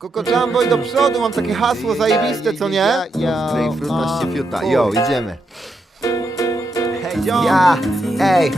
Coco Jumbo i do przodu, mam takie hasło zajebiste, co nie? Ja, Grapefruit a, na fiuta. Jo, idziemy. Hej. Ja, ej.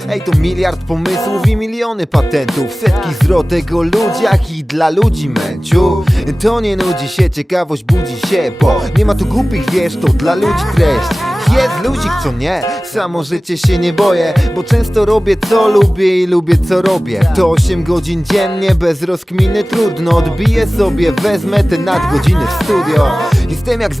Ej, to miliard pomysłów i miliony patentów Setki zwrotek o ludziach i dla ludzi męciu To nie nudzi się, ciekawość budzi się Bo nie ma tu głupich, wiesz, to dla ludzi treść jest ludzik, co nie, samo życie się nie boję Bo często robię co lubię i lubię co robię. To 8 godzin dziennie, bez rozkminy trudno. Odbiję sobie, wezmę te nadgodziny w studio. Jestem jak z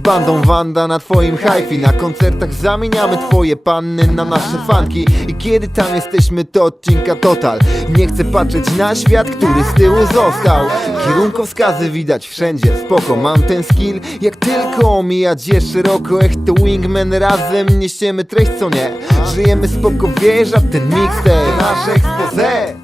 bandą Wanda na twoim hi Na koncertach zamieniamy twoje panny na nasze fanki. I kiedy tam jesteśmy to odcinka total. Nie chcę patrzeć na świat, który z tyłu został Kierunkowskazy widać wszędzie, spoko Mam ten skill, jak tylko omijać je szeroko Ech to wingman, razem niesiemy treść co nie? Żyjemy spoko, wiesz, a ten mixtape. Nasze expose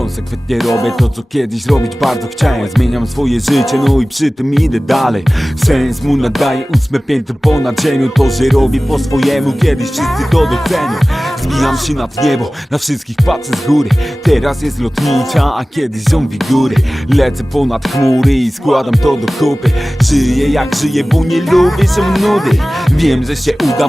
Konsekwentnie robię to, co kiedyś robić bardzo chciałem. Zmieniam swoje życie, no i przy tym idę dalej. Sens mu nadaje ósme piętro ponad ziemią To, że robię po swojemu, kiedyś wszyscy to docenią. Zbijam się nad niebo, na wszystkich patrzę z góry. Teraz jest lotnicza, a kiedyś zombie góry Lecę ponad chmury i składam to do kupy Żyję jak żyję, bo nie lubię się nudy. Wiem, że się uda,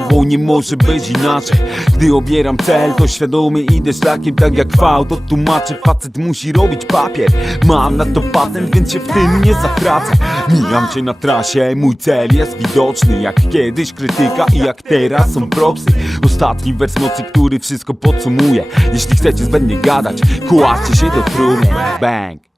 bo nie może być inaczej. Gdy obieram cel, to świadomie idę szlakiem Tak jak fał, to tłumaczę, facet musi robić papier. Mam na to patent, więc się w tym nie zatracę. Mijam cię na trasie, mój cel jest widoczny. Jak kiedyś krytyka i jak teraz są propsy. Ostatni wers który wszystko podsumuje Jeśli chcecie zbędnie gadać, kładźcie się do trumny Bang